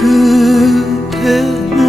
그대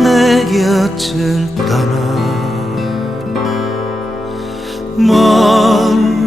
내 곁을 떠나 멀리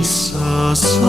있어서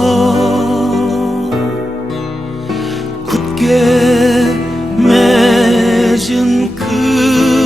굳게 맺은 그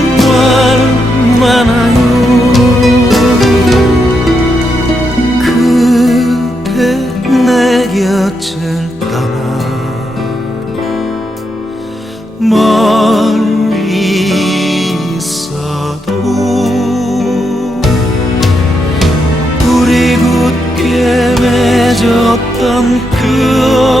잊었던 그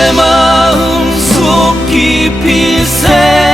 내 마음 속 깊이 새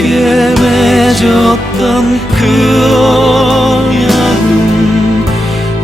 함께 맺었던 그 언약은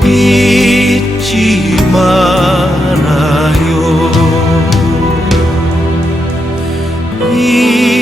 잊지 말아요. 잊